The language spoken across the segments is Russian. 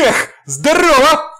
Хех, здорово!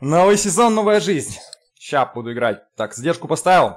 Новый сезон, новая жизнь. Ща буду играть. Так, задержку поставил?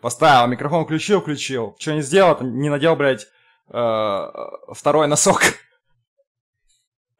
Поставил. Микрофон включил, включил. Что не сделал, не надел, блядь, э, второй носок.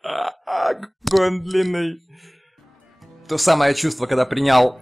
А, какой он длинный. То самое чувство, когда принял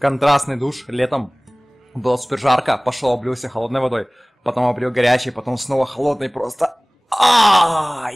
контрастный душ летом. Было супер жарко, пошел, облился холодной водой. Потом облил горячей, потом снова холодный, просто... А, а,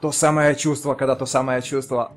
то самое чувство, когда то самое чувство.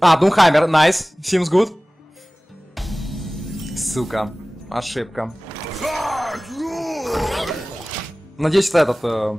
А, Думхаймер, найс, seems good. Сука, ошибка. Надеюсь, это этот, э,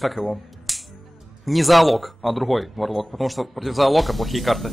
как его? Не Заолок, а другой Варлок, потому что против Заолока плохие карты.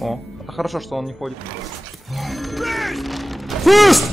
О, хорошо, что он не ходит. Фуст!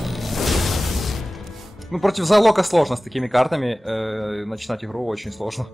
Ну, против Залока сложно с такими картами. Э, начинать игру очень сложно.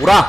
Ура!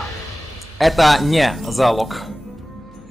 Это не залог.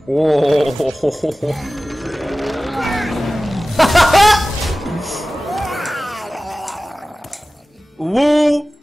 О, Лул!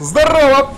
Здорово!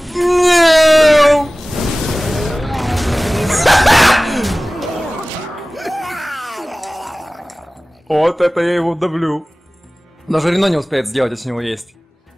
Вот это я его давлю. Даже Рено не успеет сделать, если у него есть.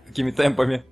Такими темпами.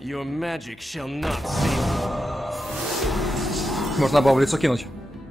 Your magic shall not save Можно было в лицо кинуть.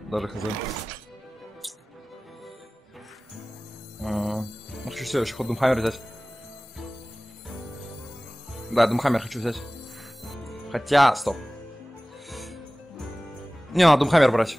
Даже хз. А, ну, хочу следующий ход Doomhammer взять. Да, Doomhammer хочу взять. Хотя, стоп. Не, надо Doomhammer брать.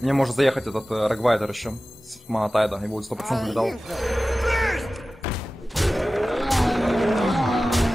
Мне может заехать этот э, Wolfrider еще. С Mana Tide а, и будет 100% lethal.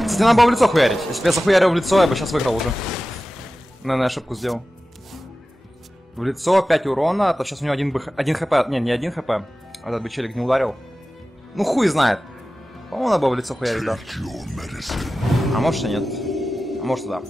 Кстати, надо было в лицо хуярить. Если бы я захуярил в лицо, я бы сейчас выиграл уже. Наверное, ошибку сделал. В лицо 5 урона, то сейчас у него 1, бх... 1 хп. Не, не 1 хп. Этот бы челик не ударил. Ну хуй знает. По-моему, надо было в лицо хуярить, да. А может и нет. А может и да.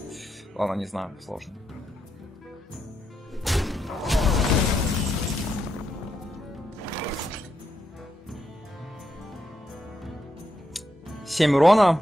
Ладно, не знаю, сложно. Семь урона.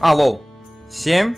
А, лол. Семь.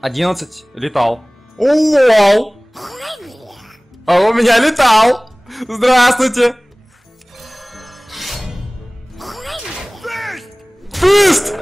Одиннадцать. Летал. Лол. А у меня летал. Здравствуйте. Фист!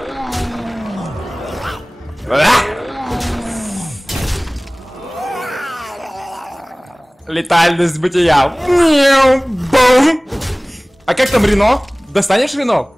Летальность бытия. Бум. А как там Рено? Достанешь Рено?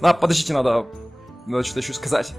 А, подождите, надо... Надо что-то еще сказать.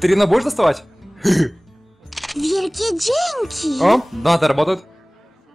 Ты Рено будешь доставать? Wielkie dzięki! О, да, это работает.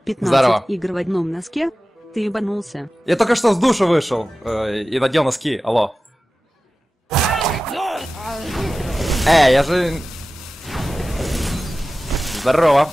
15 Здорово. игр в одном носке. Ты ебанулся. Я только что с душа вышел э, и надел носки. Алло. Эй, я же... Здорово.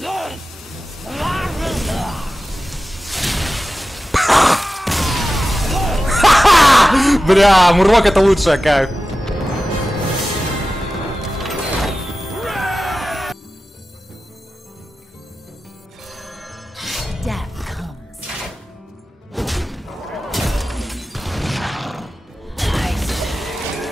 Бля, Мурлок это лучшая кайф.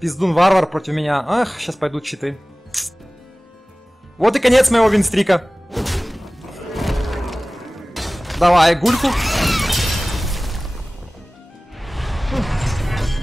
Пиздун варвар против меня. Ах, сейчас пойдут читы. Вот и конец моего винстрика. Давай, гульку.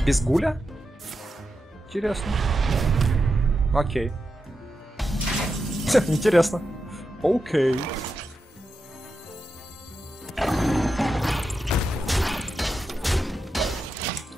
Без гуля? Интересно. Окей. Интересно. Окей.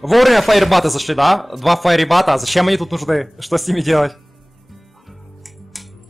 Вовремя фаербаты зашли, да? Два фаербата. Зачем они тут нужны? Что с ними делать?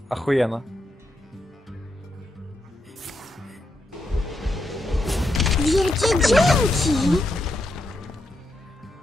Охуенно. Dzięki!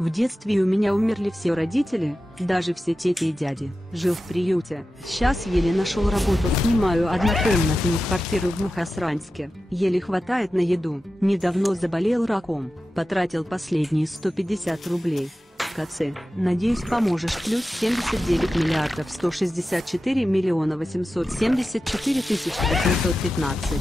В детстве у меня умерли все родители, даже все тети и дяди. Жил в приюте. Сейчас еле нашел работу, снимаю однокомнатную квартиру в Мухосранске. Еле хватает на еду. Недавно заболел раком. Потратил последние 150 рублей. КЦ. Надеюсь поможешь. Плюс 79 миллиардов 164 миллиона 874 тысячи 815.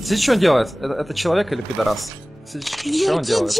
Здесь что делает? Это, это человек или пидорас? Что он делает?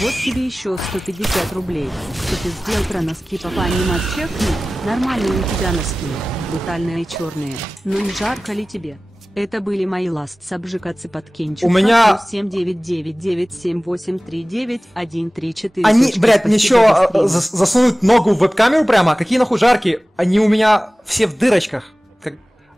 Вот тебе еще 150 рублей. Что ты сделал про носки папа анимат чекни? Нормальные у тебя носки. Брутальные и черные. Но не жарко ли тебе? Это были мои ласт сабжикацы под Кенчук. У меня- 7999739134. Они, блядь, мне еще стрим. засунуть ногу в веб-камеру прямо? Какие нахуй жаркие? Они у меня все в дырочках.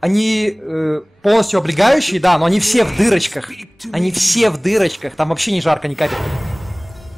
Они э, полностью облегающие, да, но они все в дырочках. Они все в дырочках. Там вообще не жарко, ни капельки.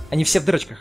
Они все в дырочках.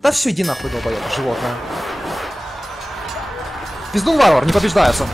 Да все, иди нахуй, долбоёб, животное. Пиздун варвар, не побеждается.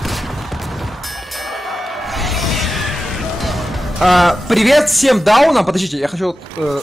А, привет всем даунам. Подождите, я хочу... э,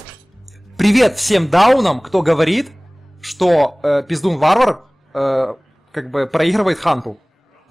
привет всем даунам, кто говорит, что э, пиздун варвар э, как бы проигрывает ханту.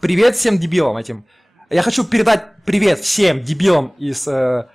Привет всем дебилам этим. Я хочу передать привет всем дебилам из... э,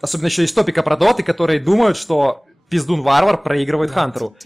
особенно еще из топика про доты, которые думают, что пиздун варвар проигрывает хантеру.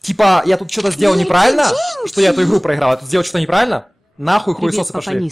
Типа, я тут что-то сделал неправильно, что я эту игру проиграл. Я тут сделал что-то неправильно? Нахуй хуесосы пошли.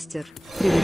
Привет.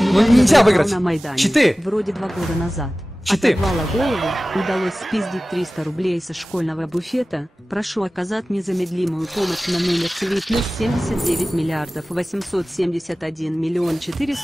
Ну, нельзя выиграть. Читы. Вроде два года назад. Читы. Оторвала голову, удалось спиздить 300 рублей со школьного буфета. Прошу оказать незамедлимую помощь на номер QIWI плюс 79 миллиардов 871 миллион 457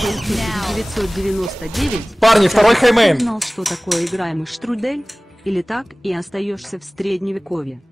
тысяч 999. Парни, второй Highmane. знал, что такое играемый штрудель? Или так и остаешься в средневековье?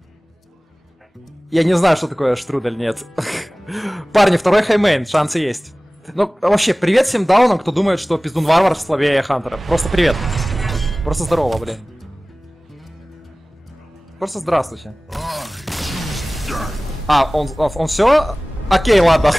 Я не знаю, что такое штрудель, нет. Парни, второй Highmane, шансы есть. Ну, вообще, привет всем даунам, кто думает, что пиздун варвар слабее хантера. Просто привет. Просто здорово, блин. Просто здравствуйте. А, он, он все? Окей, ладно.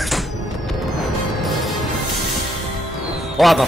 Ладно.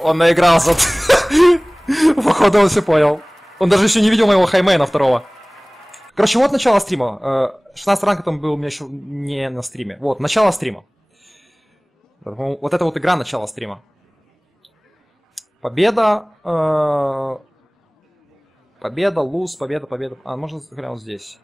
Он наигрался. Походу он все понял. Он даже еще не видел моего хаймейна второго. Короче, вот начало стрима. Э, 16 ранг там был у меня еще не на стриме. Вот, начало стрима. Вот это вот игра начало стрима. Победа. э, Победа, lose, победа, победа. А, можно глянуть здесь.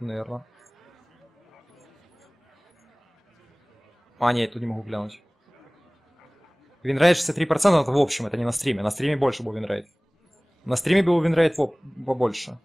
Наверное. А, нет, тут не могу глянуть. Winrate 63% это в общем, это не на стриме. На стриме больше был winrate. На стриме был winrate побольше.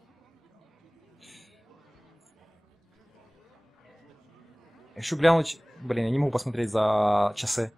Еще глянуть... Блин, я не могу посмотреть за часы.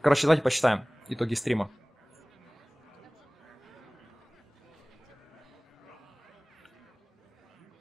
Короче, давайте посчитаем итоги стрима.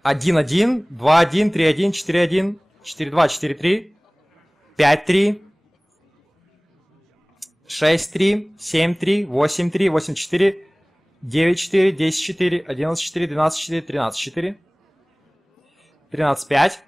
Один один, два один, три один, четыре один, четыре два, четыре три, пять три, шесть три, семь три, восемь три, восемь четыре, девять четыре, десять четыре, одиннадцать четыре, двенадцать четыре, тринадцать четыре, тринадцать пять.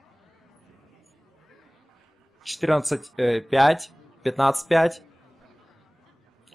14, э, 5, 15, 5,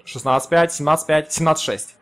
16, 5, 17, 5, 17, 6.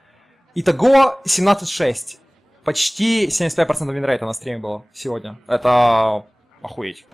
Итого 17, 6. Почти 75% винрейта на стриме было сегодня. Это охуеть.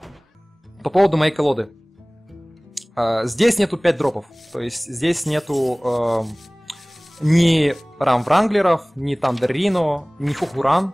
По поводу моей колоды. Э, Здесь нету 5 дропов. То есть здесь нету эм, ни Рам Вранглеров, ни Тандер Рино, ни Хухуран.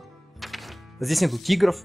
Здесь нету тигров.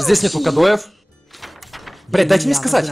Здесь нету кадоев. Блять, дайте мне сказать.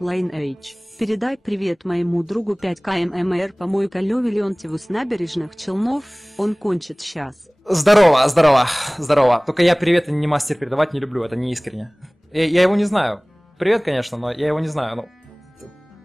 Line H. Передай привет моему другу 5К ММР помойка Лёве Леонтьеву с набережных Челнов, он кончит сейчас. Здорово, здорово, здорово. Только я привет не мастер передавать не люблю, это не искренне. Я, я его не знаю. Привет, конечно, но я его не знаю. Ну,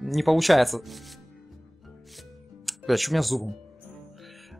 не получается. Бля, что у меня с зубом?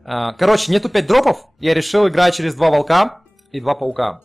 А, короче, нету 5 дропов. Я решил играть через два волка и два паука.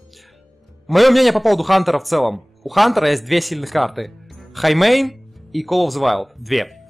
Мое мнение по поводу Хантера в целом. У Хантера есть две сильных карты. Хаймейн и Call of the Wild. Две.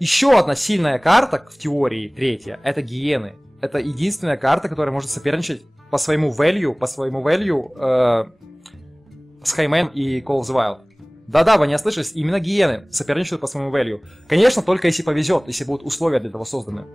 Еще одна сильная карта, в теории, третья, это гиены. это единственная карта, которая может соперничать по своему value, по своему value э, с Хаймен и Call of the Wild. Да-да, вы не ослышались, именно гиены соперничают по своему value. Конечно, только если повезет, если будут условия для этого созданы.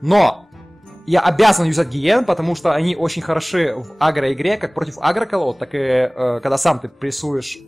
Но я обязан юзать гиен, потому что они очень хороши в агро-игре, как против агро-колод, так и э, когда сам ты прессуешь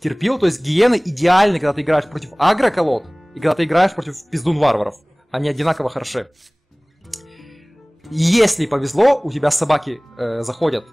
терпил. То есть гиены идеальны, когда ты играешь против агро-колод, и когда ты играешь против пиздун-варваров. Они одинаково хороши. Если повезло, у тебя собаки э, заходят,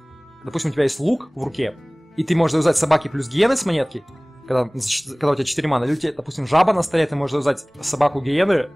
допустим, у тебя есть лук в руке, и ты можешь завязать собаки плюс гиены с монетки, когда, когда у тебя 4 мана, или у тебя, допустим, жаба на столе, ты можешь завязать собаку гиены,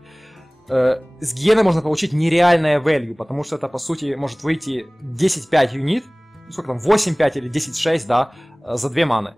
э, с гиены можно получить нереальное value, потому что это, по сути, может выйти 10-5 юнит, ну, сколько там, 8-5 или 10-6, да, э, за 2 маны.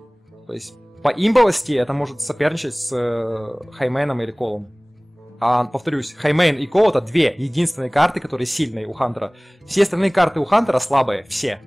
То есть по имбовости это может соперничать с э, Хайменом или Колом. А, повторюсь, Хаймейн и Кол это две единственные карты, которые сильные у Хантера. Все остальные карты у Хантера слабые, все.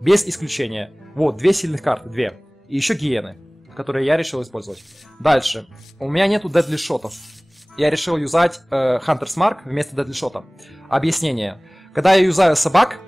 Без исключения. Вот, две сильных карты, две. И еще гиены, которые я решил использовать. Дальше. У меня нету дедли шотов. Я решил юзать э, Hunter's Mark вместо дедли шота. Объяснение. Когда я юзаю собак,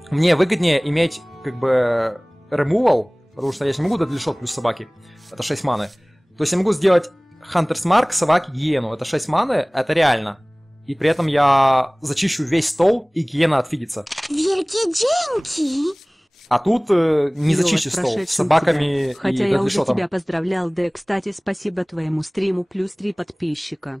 мне выгоднее иметь, как бы, removal, потому что я не могу дедли шот плюс собаки. Это 6 маны. То есть я могу сделать Hunter's Mark, собаки, гиену. Это 6 маны, это реально. И при этом я зачищу весь стол, и гиена отфидится. Wielkie dzięki! А тут э, не зачищу стол с собаками тебя. Хотя и я уже тебя поздравлял, да кстати, спасибо твоему стриму плюс три подписчика.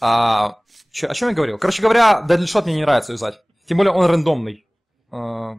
А, чё- о чем я говорил? Короче говоря, дедли-шот мне не нравится юзать. Тем более он рандомный. Э,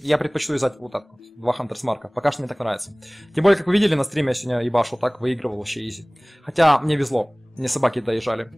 Я предпочту юзать вот так вот, два Hunter's Марка. Пока что мне так нравится. Тем более, как вы видели на стриме, я сегодня ебашил так, выигрывал вообще изи. Хотя мне везло, мне собаки доезжали.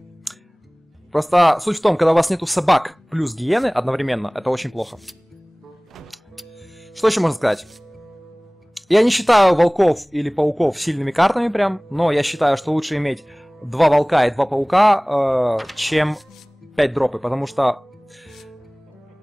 Просто суть в том, когда у вас нету собак плюс гиены одновременно, это очень плохо. Что еще можно сказать? Я не считаю волков или пауков сильными картами прям, но я считаю, что лучше иметь два волка и два паука, э, чем 5 дропы, потому что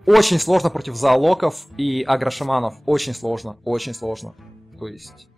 очень сложно против зоолоков и агрошаманов. Очень сложно, очень сложно. То есть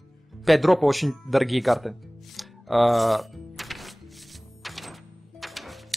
5 дропы очень дорогие карты. Э,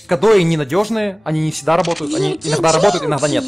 Кадои ненадежные, они не всегда работают, они иногда работают, иногда нет.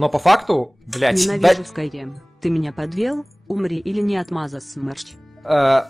Но по факту, блядь, Ненавижу Skyrim. Ты меня подвел? Умри или не отмаза смерч. Э,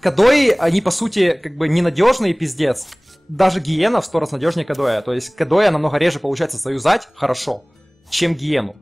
Кадои, они по сути как бы ненадежные пиздец. Даже Гиена в сто раз надежнее Кадоя. То есть Кадоя намного реже получается союзать хорошо, чем Гиену.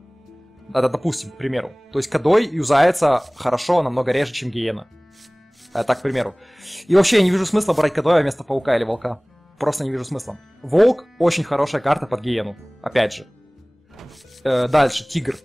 Это допустим, к примеру. То есть Кадой юзается хорошо намного реже, чем Гиена. Э, так, к примеру. И вообще я не вижу смысла брать Кадоя вместо Паука или Волка. Просто не вижу смысла. Волк очень хорошая карта под Гиену. Опять же. Э, дальше, Тигр.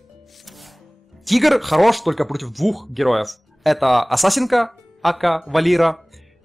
Тигр хорош только против двух героев. Это Ассасинка, Ака, Валира,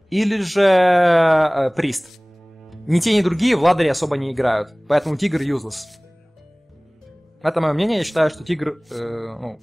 или же э, Прист. Ни те, ни другие в ладере особо не играют, поэтому Тигр useless. Это мое мнение, я считаю, что Тигр, э, ну...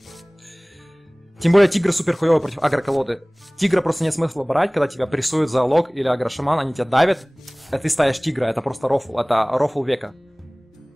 Тем более Тигр супер хуёвый против агроколоды. Тигра просто нет смысла брать, когда тебя прессует зоолог или агрошаман, они тебя давят, а ты ставишь Тигра, это просто рофл, это рофл века.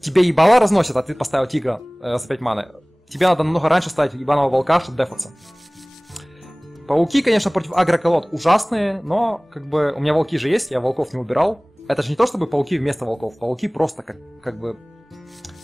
Тебе ебала разносят, а ты поставил Тигра э, за 5 маны. Тебе надо намного раньше ставить ебаного волка, чтобы дефаться. Пауки, конечно, против агроколод ужасные, но как бы у меня волки же есть, я волков не убирал. Это же не то, чтобы пауки вместо волков. Пауки просто как, как бы...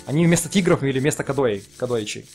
Они вместо тигров или вместо кадоей, кадоичей.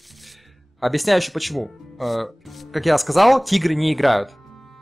Объясняю еще почему. Э, как я сказал, тигры не играют.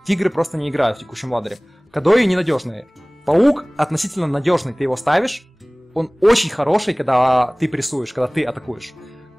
Тигры просто не играют в текущем ладере. Кадои ненадежные. Паук относительно надежный, ты его ставишь. Он очень хороший, когда ты прессуешь, когда ты атакуешь.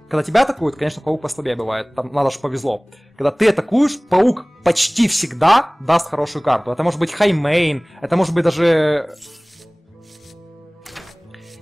Когда тебя атакуют, конечно, паук послабее бывает. Там надо же повезло. Когда ты атакуешь, паук почти всегда даст хорошую карту. Это может быть Highmane, это может быть даже...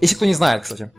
Если кто не знает, кстати.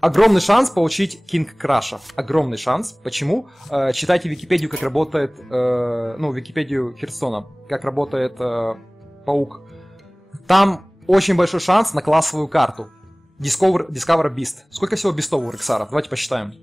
Огромный шанс получить King Krush а. Огромный шанс. Почему? Э, читайте Википедию, как работает... э, ну, Википедию Hearthstone а. Как работает э, паук. Там очень большой шанс на классовую карту. Discover, Discover Beast. Сколько всего бистов у Рексаров? Давайте посчитаем.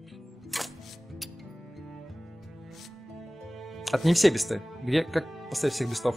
Это не все бисты. Где, как поставить всех бистов?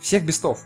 Всех бистов.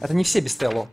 Это не все бисты, алло.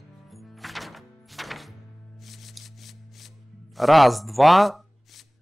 Раз, два,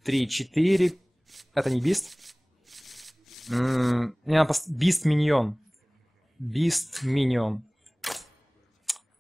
три, четыре. Это не бист? Мне надо бист миньон. Бист миньон.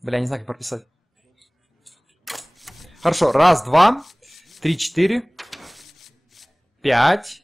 Бля, не знаю, как прописать. Хорошо, раз, два, три, четыре, пять,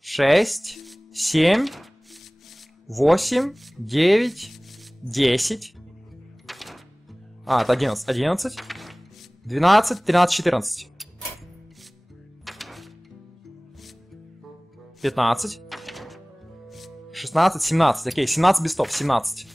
шесть, семь, восемь, девять, десять. А, это одиннадцать. Одиннадцать. Двенадцать, тринадцать, четырнадцать. Пятнадцать. 16, 17. Окей, 17 бестов, 17.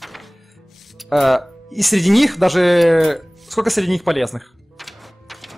Э, и среди них даже... Сколько среди них полезных?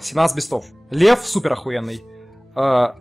17 бестов. Лев супер охуенный. Э,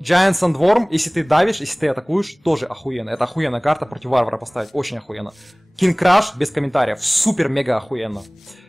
Giant Sandworm, если ты давишь, если ты атакуешь, тоже охуенно. Это охуенная карта против варвара поставить, очень охуенно. King Crush, без комментариев, супер-мега охуенно.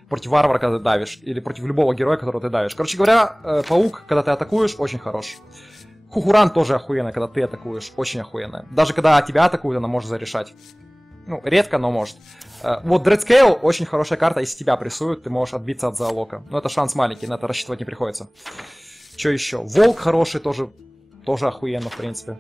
Против варвара, когда ты давишь, или против любого героя, которого ты давишь. Короче говоря, э, паук, когда ты атакуешь, очень хорош. Хухуран тоже охуенно, когда ты атакуешь, очень охуенно. Даже когда тебя атакуют, она может зарешать. Ну, редко, но может. Э, Вот Dread Scale очень хорошая карта, если тебя прессуют, ты можешь отбиться от залока. Но это шанс маленький, на это рассчитывать не приходится. Что еще? Волк хороший тоже, тоже охуенно, в принципе.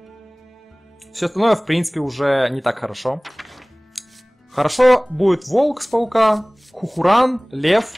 Все остальное, в принципе, уже не так хорошо. Хорошо будет Волк с Паука, Хухуран, Лев,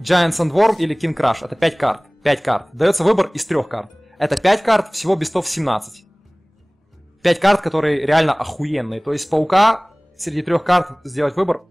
Giant Sandworm или King Crush. Это 5 карт. 5 карт. Дается выбор из трех карт. Это 5 карт, всего бестов 17. 5 карт, которые реально охуенные. То есть Паука среди трех карт сделать выбор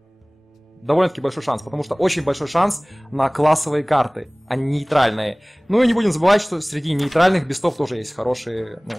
довольно-таки большой шанс, потому что очень большой шанс на классовые карты, а не нейтральные. Ну и не будем забывать, что среди нейтральных бестов тоже есть хорошие, ну,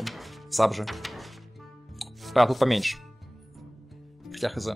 сабжи. А, тут поменьше. Хотя хз.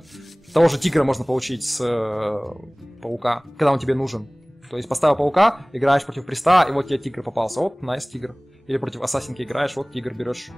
Того же тигра можно получить с э, паука, когда он тебе нужен. То есть поставил паука, играешь против приста, и вот тебе тигр попался. Вот, найс тигр. Или против ассасинки играешь, вот тигр берешь.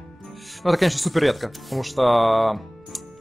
Ну, это, конечно, супер редко, потому что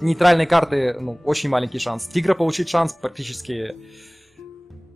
нейтральные карты, ну, очень маленький шанс. Тигра получить шанс практически...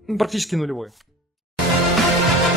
ну, практически нулевой.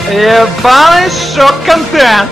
Ебаный шок-контент!